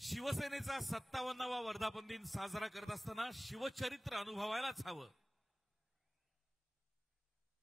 शिवसेनेचा सत्तावन्नावा वर्धापन दिन साजरा करत असताना शिवचरित्र अनुभवायलाच हवं.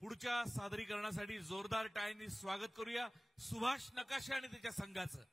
पुढच्या सादरीकरणासाठी जोरदार टाळ्यांनी स्वागत करूया सुभाष नकाशे आणि त्याच्या संघाचं.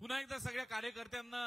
पुन्हा एकदा सगळ्या कार्यकर्त्यांना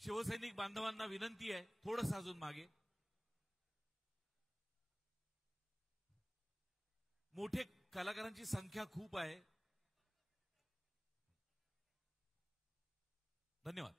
शिवसैनिक बांधवांना विनंती आहे थोडंसं अजून मागे. मोठे कलाकारांची संख्या खूप आहे. धन्यवाद.